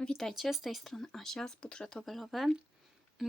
Witajcie, z tej strony Asia z Budżetowe Lowe.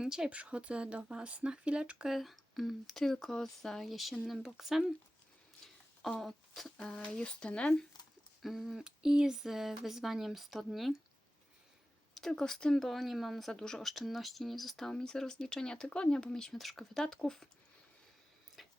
Dzisiaj przychodzę do Was na chwileczkę mm, tylko z jesiennym boksem od e, Justyny mm, i z wyzwaniem 100 dni. Tylko z tym, bo nie mam za dużo oszczędności, nie zostało mi z rozliczenia tygodnia, bo mieliśmy troszkę wydatków.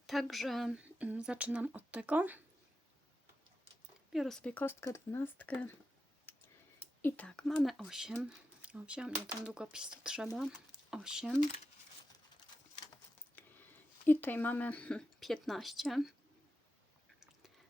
Także mm, zaczynam od tego. Biorę sobie kostkę, dwunastkę. I tak, mamy 8. O, wziąłam nie ten długopis, to trzeba. 8. I tutaj mamy hmm, 15.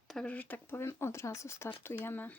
Także, że tak powiem, od razu startujemy.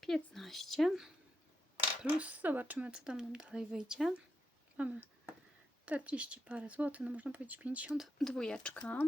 15. Plus zobaczymy, co tam nam dalej wyjdzie. Mamy 40 parę złotych, no można powiedzieć 50. Dwójeczka.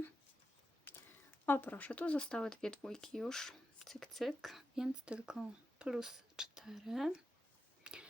O proszę, tu zostały dwie dwójki już. Cyk, cyk, więc tylko plus 4.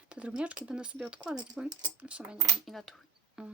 Te drobniaczki będę sobie odkładać, bo w sumie nie wiem ile tu. Yy,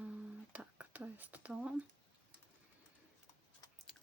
tak, to jest to.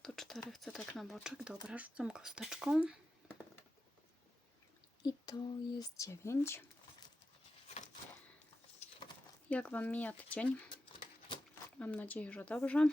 To 4 chcę tak na boczek. Dobra, rzucam kosteczką. I to jest 9. Jak Wam mija tydzień? Mam nadzieję, że dobrze.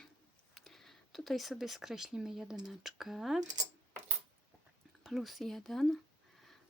Tutaj sobie skreślimy jedyneczkę plus 1.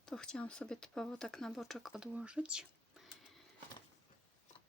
To chciałam sobie typowo tak na boczek odłożyć.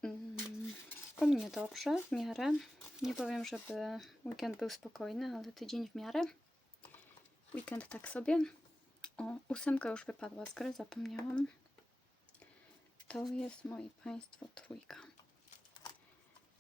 Mm, U mnie dobrze, w miarę. Nie powiem, żeby weekend był spokojny, ale tydzień w miarę. Weekend tak sobie. O, ósemka już wypadła z gry, zapomniałam. To jest, moi Państwo, trójka.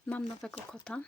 Mam nowego kota.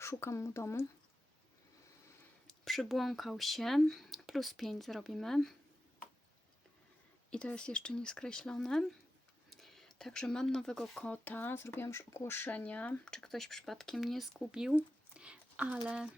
Szukam mu domu. Przybłąkał się. Plus 5 zrobimy. I to jest jeszcze nieskreślone. Także mam nowego kota. Zrobiłam już ogłoszenia, czy ktoś przypadkiem nie zgubił. Ale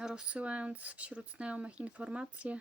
rozsyłając wśród znajomych informacje,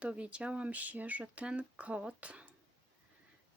dowiedziałam się, że ten kot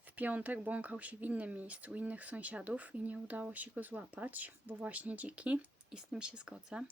w piątek błąkał się w innym miejscu, u innych sąsiadów i nie udało się go złapać, bo właśnie dziki. I z tym się zgodzę.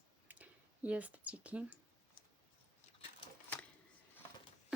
Jest dziki.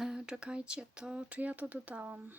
E, czekajcie, to czy ja to dodałam?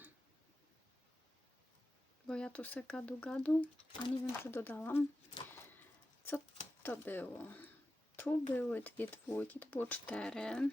Bo ja tu se gadu a nie wiem czy dodałam. Co to było? Tu były dwie dwójki, to było cztery.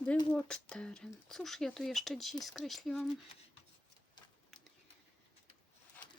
Było cztery. Cóż ja tu jeszcze dzisiaj skreśliłam?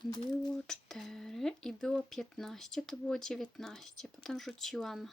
Było 4 i było 15, to było 19. Potem rzuciłam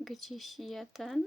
gdzieś jeden.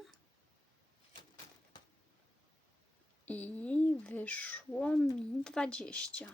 I wyszło mi 20.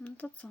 No to co?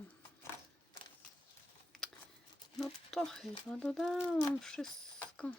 No to chyba dodałam wszystko.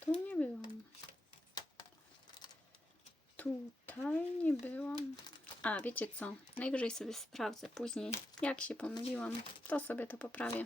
Tu nie byłam. Tutaj nie byłam. A, wiecie co? Najwyżej sobie sprawdzę później, jak się pomyliłam, to sobie to poprawię.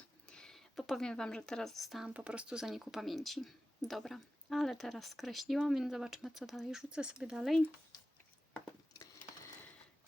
Bo powiem Wam, że teraz zostałam po prostu zaniku pamięci. Dobra, ale teraz skreśliłam, więc zobaczmy, co dalej. Rzucę sobie dalej.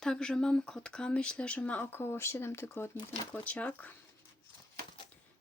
Także mam kotka. Myślę, że ma około 7 tygodni ten kociak.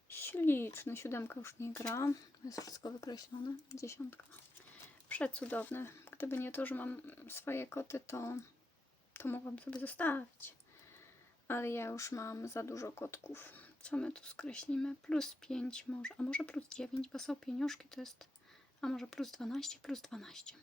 Śliczny. Siódemka już nie gra. Jest wszystko wykreślone. Dziesiątka. Przecudowne. Gdyby nie to, że mam swoje koty, to to mogłam sobie zostawić. Ale ja już mam za dużo kotków. Co my tu skreślimy? Plus 5 może, a może plus 9, bo są pieniążki, to jest, a może plus 12, plus 12.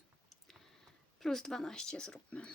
Plus 12 zróbmy.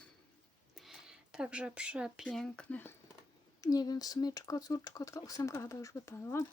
Także przepiękny. Nie wiem w sumie, czy kocur, czy kotka. Ósemka chyba już wypadła.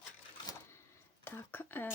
Tak, e,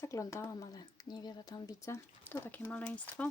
zaglądałam, ale niewiele tam widzę. To takie maleństwo.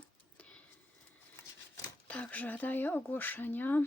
Także daję ogłoszenia.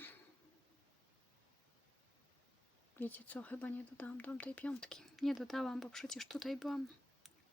Wiecie co, chyba nie dodałam tamtej piątki. Nie dodałam, bo przecież tutaj byłam.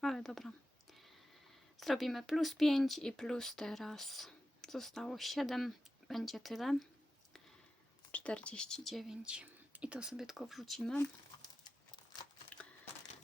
Ale dobra. Zrobimy plus 5 i plus teraz zostało 7. Będzie tyle. 49. I to sobie tylko wrzucimy.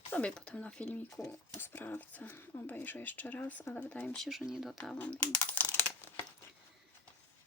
Sobie potem na filmiku sprawdzę. Obejrzę jeszcze raz, ale wydaje mi się, że nie dodałam, więc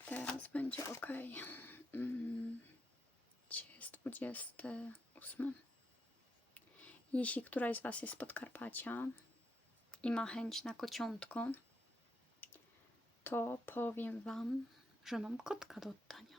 Teraz będzie ok. Mm, dzisiaj jest 28. Jeśli któraś z Was jest z Podkarpacia i ma chęć na kociątko, to powiem Wam, że mam kotka do oddania.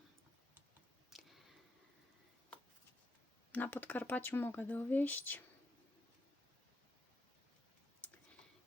Na Podkarpaciu mogę dowieść.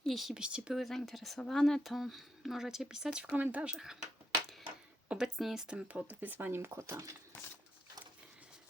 Jeśli byście były zainteresowane, to możecie pisać w komentarzach. Obecnie jestem pod wyzwaniem kota.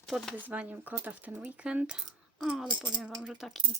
Pod wyzwaniem kota w ten weekend. Ale powiem Wam, że taki,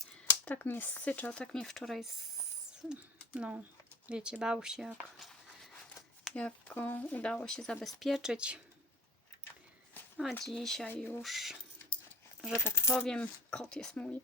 tak mnie syczał, tak mnie wczoraj, no, wiecie, bał się, jak, jak udało się zabezpieczyć. A dzisiaj już, że tak powiem, kot jest mój,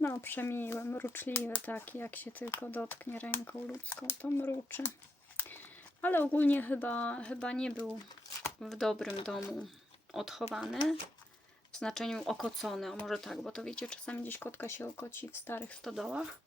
no, przemiły, mruczliwy taki, jak się tylko dotknie ręką ludzką, to mruczy. Ale ogólnie chyba, chyba nie był w dobrym domu odchowany. W znaczeniu okocony, o może tak, bo to wiecie, czasami gdzieś kotka się okoci w starych stodołach.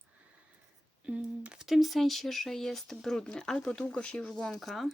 Mm, W tym sensie, że jest brudny. Albo długo się już błąka,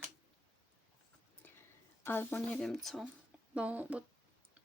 albo nie wiem co, bo, bo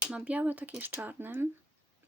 ma białe takie z czarnym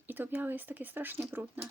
i to białe jest takie strasznie brudne.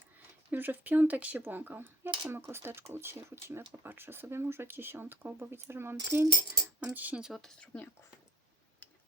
Już, że w piątek się błąkał. Jaką my kosteczką dzisiaj rzucimy? Popatrzę sobie, może dziesiątką, bo widzę, że mam 5, mam 10 zł z drobniaków.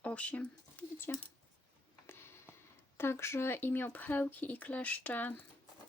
8, widzicie? Także i miał pchełki i kleszcze.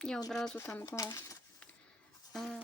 Ja od razu tam go, e,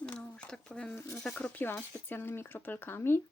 no, że tak powiem, zakropiłam specjalnymi kropelkami.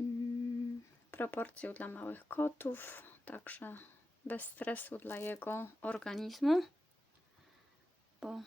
Mm, proporcją dla małych kotów, także bez stresu dla jego organizmu, bo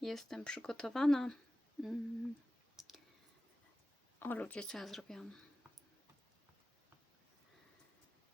jestem przygotowana. Mm. O ludzie, co ja zrobiłam?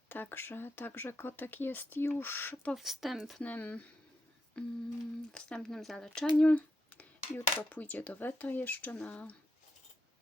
Także, także kotek jest już po wstępnym, mm, wstępnym zaleczeniu. Jutro pójdzie do weta jeszcze na,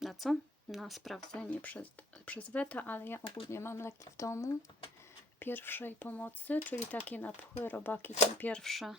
na co? Na sprawdzenie przez, przez weta, ale ja ogólnie mam leki w domu pierwszej pomocy, czyli takie napły, robaki, ten pierwsze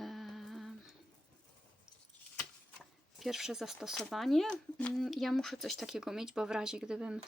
e, pierwsze zastosowanie. Mm, Ja muszę coś takiego mieć, bo w razie gdybym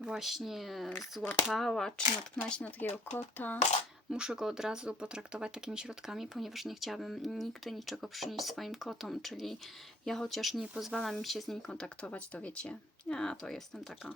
właśnie złapała czy natknęła się na takiego kota, muszę go od razu potraktować takimi środkami, ponieważ nie chciałabym nigdy niczego przynieść swoim kotom, czyli ja chociaż nie pozwalam mi się z nimi kontaktować, to wiecie, ja to jestem taka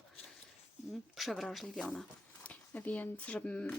przewrażliwiona. Więc żeby,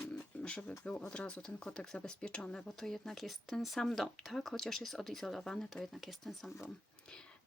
żeby był od razu ten kotek zabezpieczony, bo to jednak jest ten sam dom, tak? Chociaż jest odizolowany, to jednak jest ten sam dom.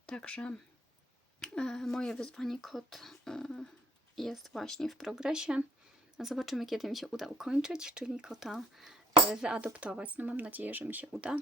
Także e, moje wyzwanie kot e, jest właśnie w progresie. Zobaczymy, kiedy mi się uda ukończyć, czyli kota e, wyadoptować. No mam nadzieję, że mi się uda.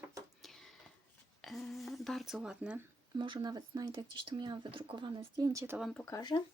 E, bardzo ładny. Może nawet znajdę gdzieś tu miałam wydrukowane zdjęcie, to Wam pokażę.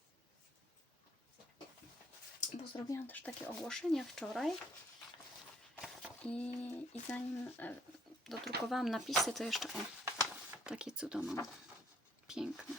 Bo zrobiłam też takie ogłoszenia wczoraj. I, i zanim e, dodrukowałam napisy, to jeszcze o, takie cudo mam. Piękne.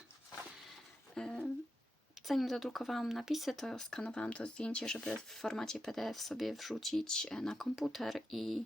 Zanim zadrukowałam napisy, to skanowałam to zdjęcie, żeby w formacie PDF sobie wrzucić e, na komputer i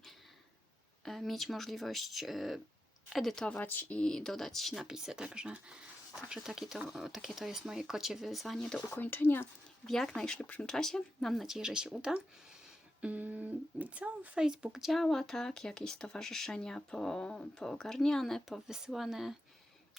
e, mieć możliwość e, edytować i dodać napisy. Także, także takie, to, takie to jest moje kocie wyzwanie do ukończenia w jak najszybszym czasie. Mam nadzieję, że się uda. Mm, Co? Facebook działa, tak? Jakieś stowarzyszenia po, poogarniane, powysyłane,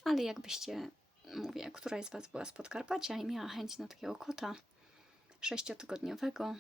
ale jakbyście mówię, któraś z Was była z Podkarpacia i miała chęć na takiego kota sześciotygodniowego,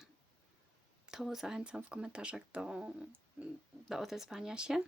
to zachęcam w komentarzach do, do odezwania się.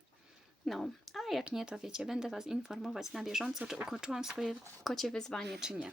No, a jak nie, to wiecie, będę Was informować na bieżąco, czy ukończyłam swoje kocie wyzwanie, czy nie.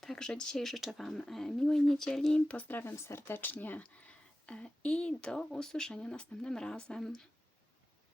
Także dzisiaj życzę Wam e, miłej niedzieli, pozdrawiam serdecznie e, i do usłyszenia następnym razem.